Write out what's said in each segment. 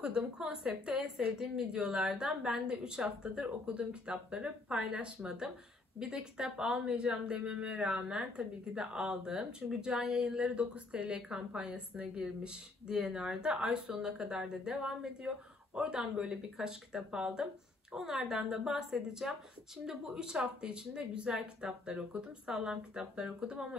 okudum konsepte en sevdiğim videolardan. Ben de 3 haftadır okuduğum kitapları paylaşmadım. Bir de kitap almayacağım dememe rağmen tabii ki de aldım. Çünkü Can Yayınları 9 TL kampanyasına girmiş DNR'da. Ay sonuna kadar da devam ediyor. Oradan böyle birkaç kitap aldım. Onlardan da bahsedeceğim. Şimdi bu 3 hafta içinde güzel kitaplar okudum. Sağlam kitaplar okudum ama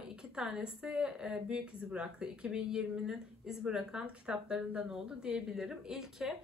iki tanesi e, büyük iz bıraktı. 2020'nin iz bırakan kitaplarından oldu diyebilirim. İlki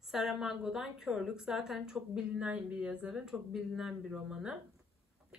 Saramago'dan Körlük. Zaten çok bilinen bir yazarın, çok bilinen bir romanı.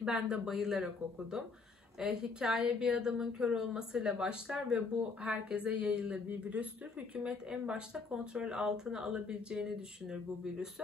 Ben de bayılarak okudum. E, hikaye bir adamın kör olmasıyla başlar ve bu herkese yayılır bir virüstür. Hükümet en başta kontrol altına alabileceğini düşünür bu virüsü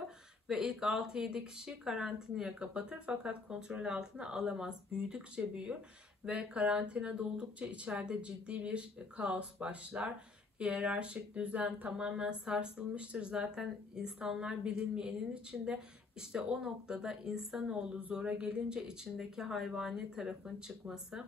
ve ilk 6-7 kişiyi karantinaya kapatır fakat kontrol altına alamaz. Büyüdükçe büyür ve karantina doldukça içeride ciddi bir kaos başlar. Hiyerarşik düzen tamamen sarsılmıştır. Zaten insanlar bilinmeyenin içinde işte o noktada insanoğlu zora gelince içindeki hayvani tarafın çıkması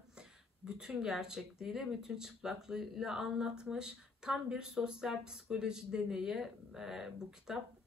bütün gerçekliğiyle, bütün çıplaklığıyla anlatmış. Tam bir sosyal psikoloji deneyi e, bu kitap.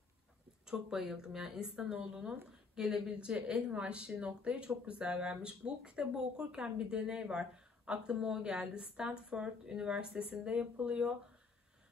Çok bayıldım. Yani insanoğlunun gelebileceği en vahşi noktayı çok güzel vermiş. Bu kitabı okurken bir deney var. Aklıma o geldi. Stanford Üniversitesi'nde yapılıyor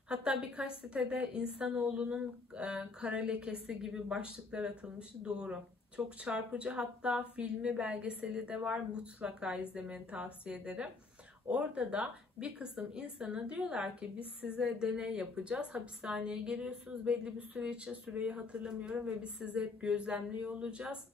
Hatta birkaç sitede insanoğlunun e, kara lekesi gibi başlıklar atılmıştı. Doğru. Çok çarpıcı. Hatta filmi, belgeseli de var. Mutlaka izlemeni tavsiye ederim. Orada da bir kısım insana diyorlar ki biz size deney yapacağız. Hapishaneye giriyorsunuz belli bir süre için süreyi hatırlamıyorum ve biz size hep gözlemliyor olacağız.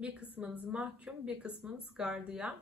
Bir kısmınız mahkum, bir kısmınız gardiyan.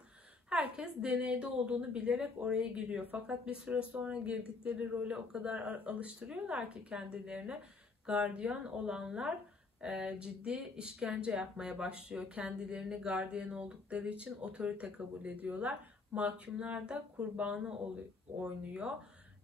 Herkes deneyde olduğunu bilerek oraya giriyor. Fakat bir süre sonra girdikleri role o kadar alıştırıyorlar ki kendilerine gardiyan olanlar e, ciddi işkence yapmaya başlıyor. Kendilerini gardiyan oldukları için otorite kabul ediyorlar. Mahkumlar da kurbanı oynuyor.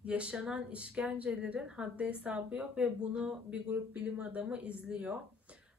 Yaşanan işkencelerin haddi hesabı yok ve bunu bir grup bilim adamı izliyor.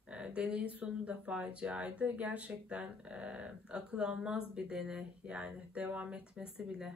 E, deneyin sonu da faciaydı. Gerçekten e, akıl almaz bir deney. Yani devam etmesi bile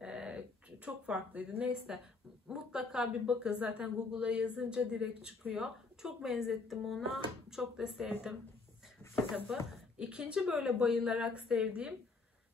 e, çok farklıydı. Neyse mutlaka bir bakın. Zaten Google'a yazınca direkt çıkıyor. Çok benzettim ona. Çok da sevdim kitabı. İkinci böyle bayılarak sevdiğim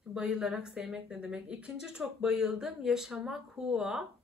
bayılarak sevmek ne demek? İkinci çok bayıldım. Yaşamak Hua.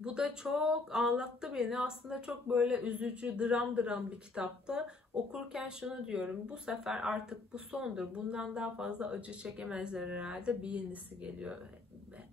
Bu da çok ağlattı beni. Aslında çok böyle üzücü, dram dram bir kitaptı. Okurken şunu diyorum. Bu sefer artık bu sondur. Bundan daha fazla acı çekemezler herhalde. Bir yenisi geliyor.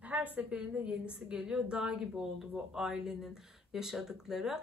Her seferinde yenisi geliyor. Dağ gibi oldu bu ailenin yaşadıkları.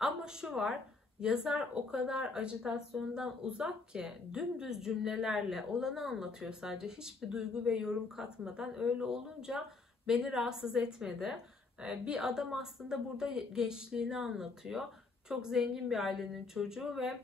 Ama şu var. Yazar o kadar acitasyondan uzak ki dümdüz cümlelerle olanı anlatıyor sadece. Hiçbir duygu ve yorum katmadan. Öyle olunca beni rahatsız etmedi. Ee, bir adam aslında burada gençliğini anlatıyor. Çok zengin bir ailenin çocuğu ve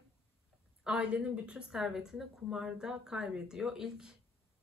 ailenin bütün servetini kumarda kaybediyor. İlk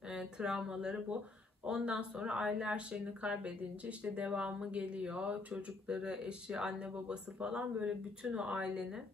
e, travmaları bu. Ondan sonra aile her şeyini kaybedince işte devamı geliyor. Çocukları, eşi, anne babası falan böyle bütün o ailenin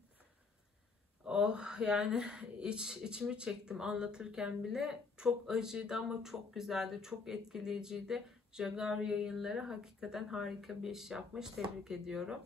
Oh yani iç içimi çektim anlatırken bile çok acıydı ama çok güzeldi, çok etkileyiciydi. Jagar yayınları hakikaten harika bir iş yapmış. Tebrik ediyorum.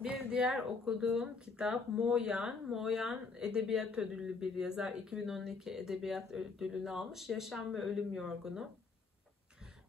Bir diğer okuduğum kitap Moyan. Moyan edebiyat ödüllü bir yazar. 2012 edebiyat ödülünü almış. Yaşam ve Ölüm Yorgunu.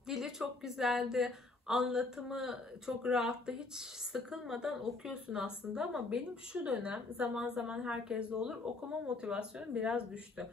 Dili çok güzeldi. Anlatımı çok rahattı. Hiç sıkılmadan okuyorsun aslında ama benim şu dönem zaman zaman herkeste olur okuma motivasyonum biraz düştü.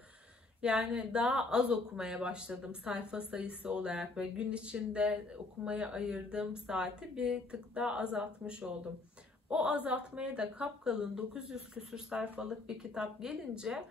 Yani daha az okumaya başladım sayfa sayısı olarak ve gün içinde okumaya ayırdığım saati bir tık daha azaltmış oldum. O azaltmaya da kapkalın 900 küsür sayfalık bir kitap gelince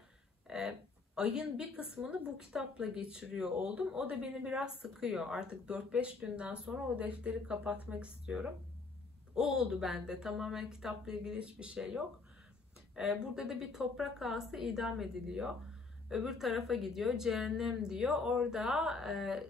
e, ayın bir kısmını bu kitapla geçiriyor oldum. O da beni biraz sıkıyor. Artık 4-5 günden sonra o defteri kapatmak istiyorum. O oldu bende. Tamamen kitapla ilgili hiçbir şey yok. E, burada da bir toprak ağası idam ediliyor öbür tarafa gidiyor. Cehennem diyor. Orada e,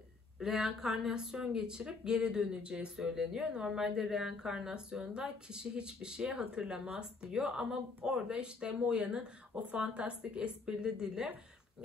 reenkarnasyon geçirip geri döneceği söyleniyor. Normalde reenkarnasyonda kişi hiçbir şeyi hatırlamaz diyor. Ama orada işte Moya'nın o fantastik esprili dili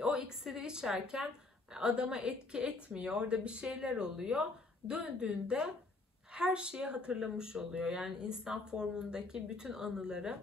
o iksiri içerken adama etki etmiyor. Orada bir şeyler oluyor. Döndüğünde her şeyi hatırlamış oluyor. Yani insan formundaki bütün anıları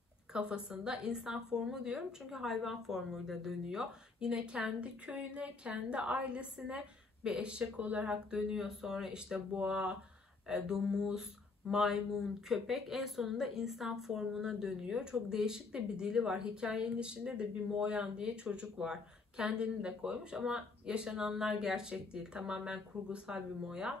kafasında insan formu diyorum çünkü hayvan formuyla dönüyor. Yine kendi köyüne, kendi ailesine bir eşek olarak dönüyor. Sonra işte boğa, e, domuz, maymun, köpek en sonunda insan formuna dönüyor. Çok değişik de bir dili var. Hikayenin içinde de bir Moyan diye çocuk var. Kendini de koymuş ama yaşananlar gerçek değil. Tamamen kurgusal bir Moyan.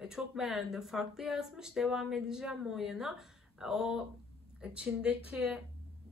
E, çok beğendim. Farklı yazmış. Devam edeceğim Moyan'a. O Çin'deki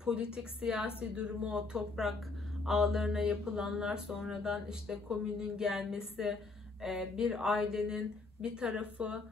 politik siyasi durumu, o toprak ağlarına yapılanlar sonradan işte komünün gelmesi, e, bir ailenin bir tarafı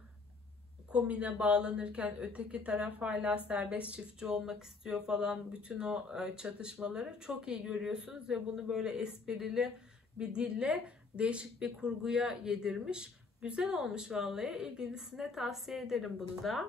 komine bağlanırken öteki taraf hala serbest çiftçi olmak istiyor falan bütün o e, çatışmaları çok iyi görüyorsunuz ve bunu böyle esprili bir dille değişik bir kurguya yedirmiş. Güzel olmuş vallahi. İlgilisine tavsiye ederim bunu da.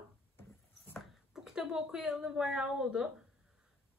Bu kitabı okuyalı bayağı oldu.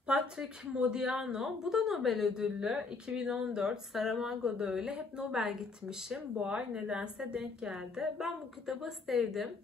Patrick Modiano. Bu da Nobel ödüllü. 2014. Saramago da öyle. Hep Nobel gitmişim. Bu ay nedense denk geldi. Ben bu kitabı sevdim.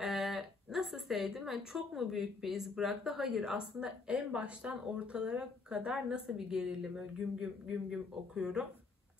Ee, nasıl sevdim? Yani çok mu büyük bir iz bıraktı? Hayır. Aslında en baştan ortalara kadar nasıl bir gerilimi güm güm güm güm okuyorum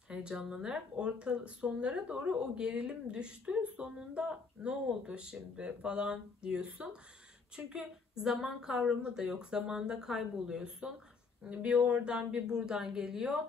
heyecanlanarak orta sonlara doğru o gerilim düştü. Sonunda ne oldu şimdi falan diyorsun. Çünkü zaman kavramı da yok. Zamanda kayboluyorsun. Bir oradan bir buradan geliyor.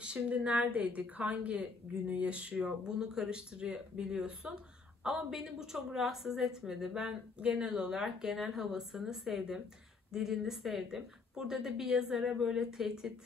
Şimdi neredeydik? Hangi günü yaşıyor? Bunu karıştırabiliyorsun. Ama beni bu çok rahatsız etmedi. Ben genel olarak genel havasını sevdim. Dilini sevdim. Burada da bir yazara böyle tehdit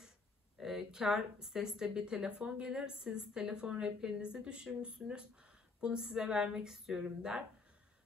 e, kar sesle bir telefon gelir. Siz telefon rehberinizi düşürmüşsünüz. Bunu size vermek istiyorum der.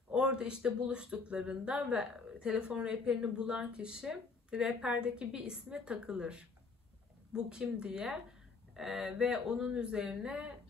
Orada işte buluştuklarında ve telefon rehberini bulan kişi rehberdeki bir isme takılır. Bu kim diye e, ve onun üzerine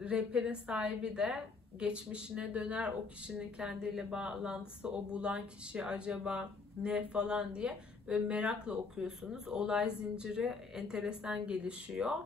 rehberin sahibi de geçmişine döner o kişinin kendiyle bağlantısı o bulan kişi acaba ne falan diye böyle merakla okuyorsunuz. Olay zinciri enteresan gelişiyor.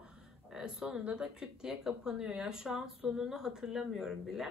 E, sonunda da küt diye kapanıyor. Yani şu an sonunu hatırlamıyorum bile.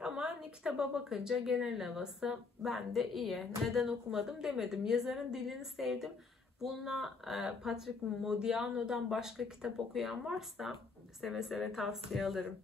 Ama hani kitaba bakınca genel havası bende iyi. Neden okumadım demedim. Yazarın dilini sevdim. Bununla e, Patrick Modiano'dan başka kitap okuyan varsa seve seve tavsiye alırım.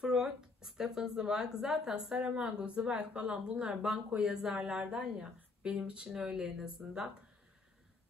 Freud, Stephen Zweig zaten Saramago, Zweig falan bunlar banko yazarlardan ya. Benim için öyle en azından.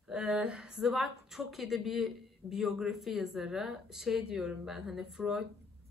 Ee, Zweig çok iyi de bir biyografi yazarı. Şey diyorum ben hani Freud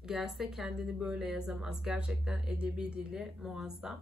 gelse kendini böyle yazamaz. Gerçekten edebi dili muazzam.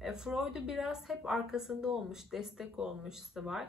E, Freud'u biraz hep arkasında olmuş, destek olmuş Zweig.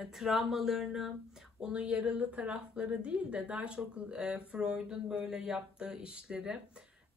Yani travmalarını, onun yaralı tarafları değil de daha çok e, Freud'un böyle yaptığı işleri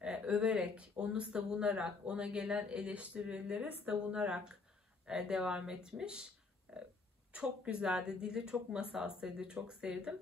e, överek, onu savunarak, ona gelen eleştirileri savunarak e, devam etmiş. E, çok güzeldi, dili çok masalsıydı, çok sevdim.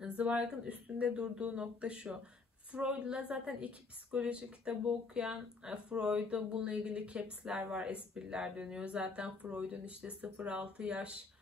Zweig'ın üstünde durduğu nokta şu. Freud'la zaten iki psikoloji kitabı okuyan e, Freud'un bununla ilgili caps'ler var, espriler dönüyor. Zaten Freud'un işte 0-6 yaş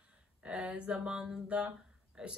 e, zamanında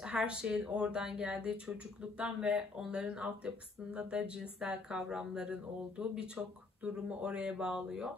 her şeyin oradan geldiği çocukluktan ve onların altyapısında da cinsel kavramların olduğu birçok durumu oraya bağlıyor.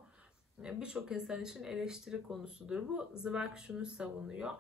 E, birçok insan için eleştiri konusudur bu. Zweig şunu savunuyor.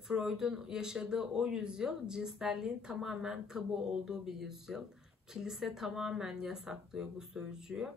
Freud'un yaşadığı o yüzyıl cinselliğin tamamen tabu olduğu bir yüzyıl Kilise tamamen yasaklıyor bu sözcüğü.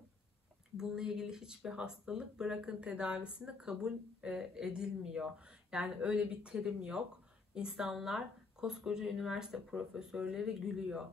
Bununla ilgili hiçbir hastalık bırakın tedavisinde kabul e, edilmiyor. Yani öyle bir terim yok. İnsanlar koskoca üniversite profesörleri gülüyor.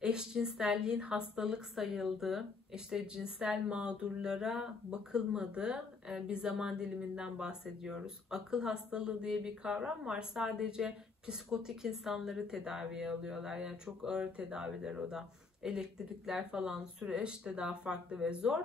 Eşcinselliğin hastalık sayıldığı, işte cinsel mağdurlara bakılmadığı e, bir zaman diliminden bahsediyoruz. Akıl hastalığı diye bir kavram var. Sadece psikotik insanları tedaviye alıyorlar. Yani çok ağır tedaviler o da. Elektrikler falan süreç de daha farklı ve zor.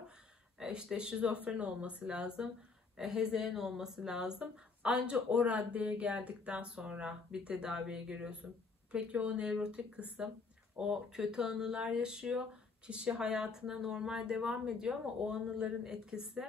E, işte şizofren olması lazım. E, hezeyan olması lazım. Ancak o raddeye geldikten sonra bir tedaviye giriyorsun. Peki o nevrotik kısım, o kötü anılar yaşıyor. Kişi hayatına normal devam ediyor ama o anıların etkisi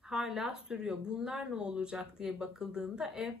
hala sürüyor. Bunlar ne olacak diye bakıldığında e,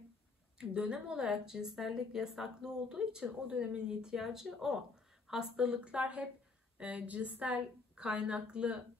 dönem olarak cinsellik yasaklı olduğu için o dönemin ihtiyacı o. Hastalıklar hep e, cinsel kaynaklı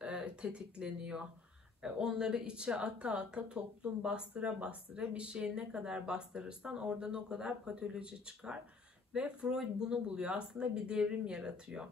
e, tetikleniyor. E, onları içe ata ata toplum bastıra bastıra bir şeyi ne kadar bastırırsan oradan o kadar patoloji çıkar. Ve Freud bunu buluyor. Aslında bir devrim yaratıyor.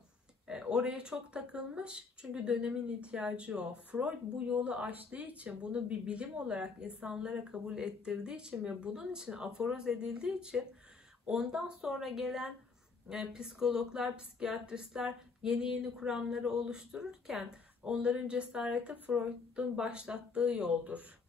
E, oraya çok takılmış çünkü dönemin ihtiyacı o. Freud bu yolu açtığı için, bunu bir bilim olarak insanlara kabul ettirdiği için ve bunun için aforoz edildiği için ondan sonra gelen yani psikologlar, psikiyatristler yeni yeni kuramları oluştururken onların cesareti Freud'un başlattığı yoldur.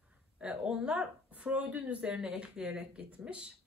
E, onlar Freud'un üzerine ekleyerek gitmiş.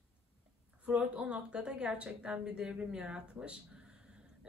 Freud o noktada gerçekten bir devrim yaratmış.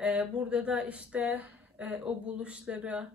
E, burada da işte e, o buluşları,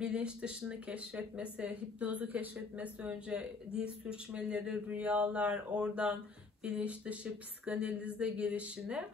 bilinç dışını keşfetmesi, hipnozu keşfetmesi önce dil sürçmeleri, rüyalar, oradan bilinç dışı psikanalize girişini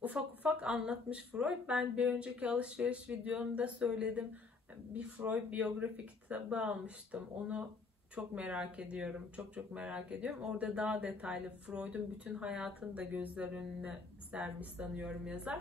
ufak ufak anlatmış Freud. Ben bir önceki alışveriş videomda söyledim. Bir Freud biyografi kitabı almıştım. Onu çok merak ediyorum. Çok çok merak ediyorum. Orada daha detaylı Freud'un bütün hayatını da gözler önüne sermiş sanıyorum yazar.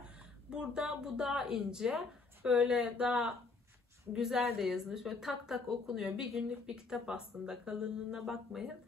Burada bu daha ince. Böyle daha güzel de yazılmış. Böyle tak tak okunuyor. Bir günlük bir kitap aslında. Kalınlığına bakmayın.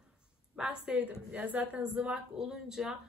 Ben sevdim. Ya zaten zıvak olunca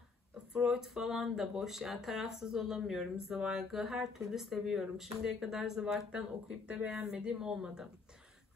Freud falan da boş yani tarafsız olamıyorum. Zweig'ı her türlü seviyorum. Şimdiye kadar Zweig'den okuyup da beğenmediğim olmadı.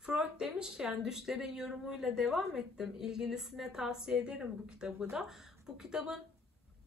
Freud demiş yani düşlerin yorumuyla devam ettim. İlgilisine tavsiye ederim bu kitabı da. Bu kitabın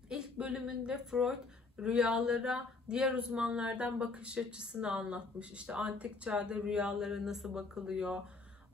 ilk bölümünde Freud rüyalara diğer uzmanlardan bakış açısını anlatmış. İşte antik çağda rüyalara nasıl bakılıyor,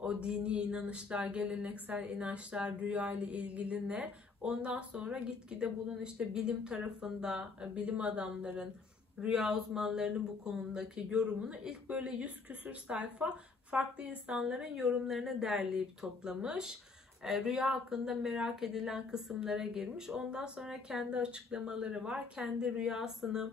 o dini inanışlar, geleneksel inançlar, rüya ile ilgili ne? Ondan sonra gitgide bunun işte bilim tarafında e, bilim adamların, rüya uzmanlarının bu konudaki yorumunu ilk böyle yüz küsür sayfa farklı insanların yorumlarını derleyip toplamış. E, rüya hakkında merak edilen kısımlara girmiş. Ondan sonra kendi açıklamaları var. Kendi rüyasını,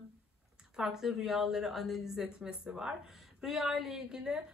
farklı rüyaları analiz etmesi var. Rüya ile ilgili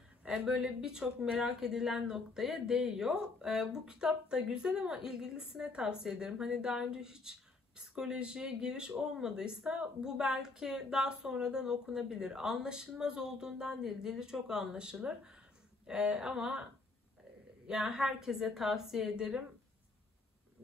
böyle birçok merak edilen noktaya değiyor. E, bu kitap da güzel ama ilgilisine tavsiye ederim. Hani daha önce hiç psikolojiye giriş olmadıysa bu belki daha sonradan okunabilir. Anlaşılmaz olduğundan değil, dili çok anlaşılır. E, ama yani herkese tavsiye ederim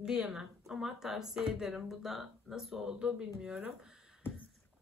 diyemem. Ama tavsiye ederim. Bu da nasıl oldu bilmiyorum.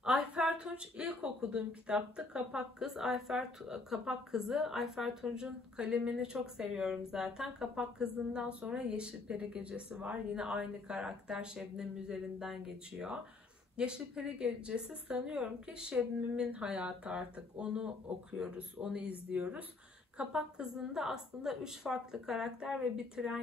Ayfer Tunç ilk okuduğum kitaptı. Kapak Kız, Ayfer Kapak Kızı. Ayfer Tunç'un kalemini çok seviyorum zaten. Kapak Kızı'ndan sonra Yeşil Peri Gecesi var. Yine aynı karakter Şebnem üzerinden geçiyor. Yeşil Peri Gecesi sanıyorum ki Şebnem'in hayatı artık. Onu okuyoruz, onu izliyoruz. Kapak Kızı'nda aslında üç farklı karakter ve bir tren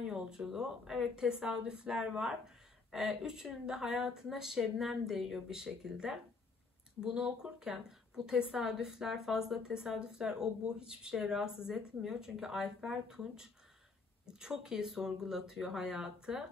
yolculuğu. Evet tesadüfler var. Ee, üçünün de hayatına Şebnem değiyor bir şekilde bunu okurken bu tesadüfler, fazla tesadüfler, o bu hiçbir şey rahatsız etmiyor. Çünkü Ayfer Tunç çok iyi sorgulatıyor hayatı.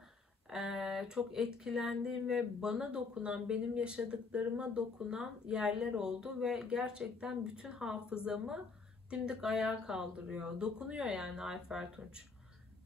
Ee, çok etkilendiğim ve bana dokunan, benim yaşadıklarıma dokunan yerler oldu ve gerçekten bütün hafızamı dimdik ayağa kaldırıyor. Dokunuyor yani Ayfer Tunç.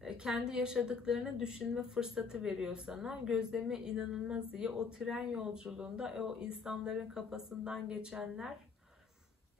E, kendi yaşadıklarını düşünme fırsatı veriyor sana. Gözlemi inanılmaz iyi. O tren yolculuğunda o insanların kafasından geçenler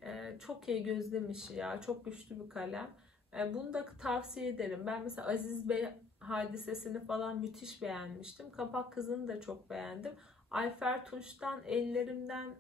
e, çok iyi gözlem işi ya. Çok güçlü bir kalem. E, bunu da tavsiye ederim. Ben mesela Aziz Bey hadisesini falan müthiş beğenmiştim. Kapak Kızı'nı da çok beğendim. Ayfer Tunç'tan ellerimden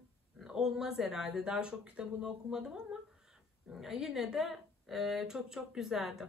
olmaz herhalde. Daha çok kitabını okumadım ama yine de çok çok güzeldi.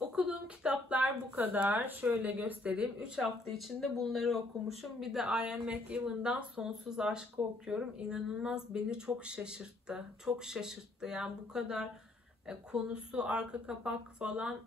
Okuduğum kitaplar bu kadar. Şöyle göstereyim. 3 hafta içinde bunları okumuşum. Bir de Ian McEwan'dan Sonsuz Aşkı okuyorum. İnanılmaz beni çok şaşırttı. Çok şaşırttı. Yani bu kadar e, konusu, arka kapak falan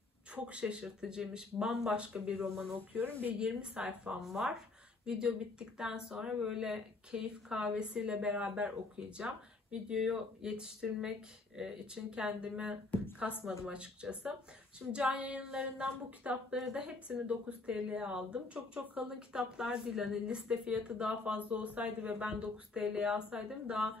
çok şaşırtıcıymış. Bambaşka bir roman okuyorum. Bir 20 sayfam var. Video bittikten sonra böyle keyif kahvesiyle beraber okuyacağım videoyu yetiştirmek e, için kendime kasmadım açıkçası. Şimdi can yayınlarından bu kitapları da hepsini 9 TL'ye aldım. Çok çok kalın kitaplar değil. Hani liste fiyatı daha fazla olsaydı ve ben 9 TL'ye alsaydım daha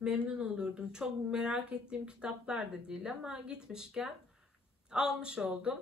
memnun olurdum. Çok merak ettiğim kitaplar da değil ama gitmişken almış oldum.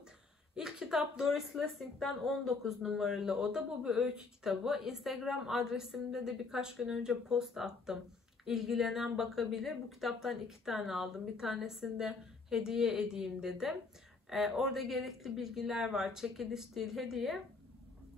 İlk kitap Doris Lessing'den 19 numaralı oda. Bu bir öykü kitabı. Instagram adresimde de birkaç gün önce post attım. İlgilenen bakabilir. Bu kitaptan iki tane aldım. Bir tanesini de hediye edeyim dedim. Ee, orada gerekli bilgiler var. Çekiliş değil hediye.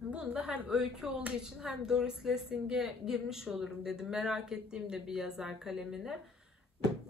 Bunda hem öykü olduğu için hem Doris Lessing'e girmiş olurum dedim. Merak ettiğimde bir yazar kalemini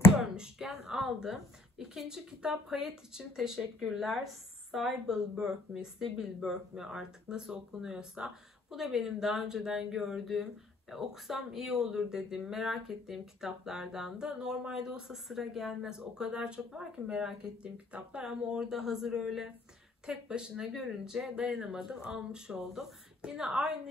görmüşken aldım. İkinci kitap Hayat için Teşekkürler. Sybil Burke mi, Sybil Burke mi artık nasıl okunuyorsa. Bu da benim daha önceden gördüğüm, okusam iyi olur dediğim, merak ettiğim kitaplardan da. Normalde olsa sıra gelmez. O kadar çok var ki merak ettiğim kitaplar ama orada hazır öyle tek başına görünce dayanamadım, almış oldum. Yine aynı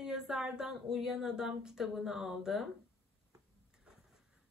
yazardan Uyuyan Adam kitabını aldım.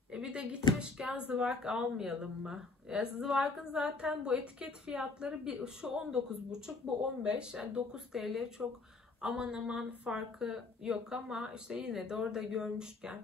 E bir de gitmişken zıvark almayalım mı? Ya zıvarkın zaten bu etiket fiyatları bir, şu 19,5 bu 15. Yani 9 TL çok aman aman farkı yok ama işte yine de orada görmüşken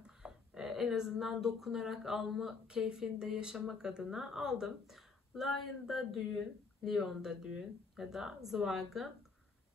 e, en azından dokunarak alma keyfinde yaşamak adına aldım. Lion'da düğün, Lyon'da düğün ya da Zıvargın.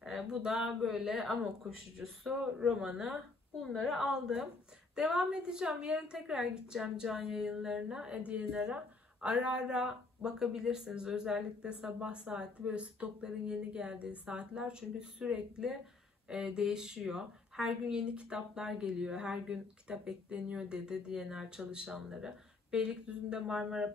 E, bu da böyle amok koşucusu romanı. Bunları aldım. Devam edeceğim. Yarın tekrar gideceğim can yayınlarına, Ediyener'a. Ara ara bakabilirsiniz. Özellikle sabah saati böyle stokların yeni geldiği saatler. Çünkü sürekli e, değişiyor. Her gün yeni kitaplar geliyor. Her gün kitap ekleniyor dedi Diyener çalışanları. Beylikdüzü'nde Marmara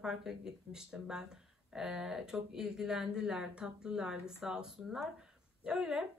Park'a gitmiştim ben. E, çok ilgilendiler, tatlılardı sağ olsunlar. Öyle.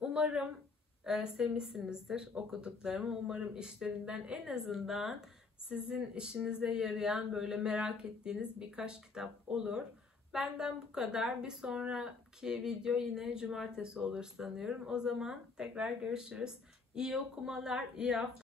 Umarım e, sevmişsinizdir okuduklarımı. Umarım işlerinden en azından sizin işinize yarayan böyle merak ettiğiniz birkaç kitap olur. Benden bu kadar. Bir sonraki video yine cumartesi olur sanıyorum. O zaman tekrar görüşürüz. İyi okumalar, iyi hafta.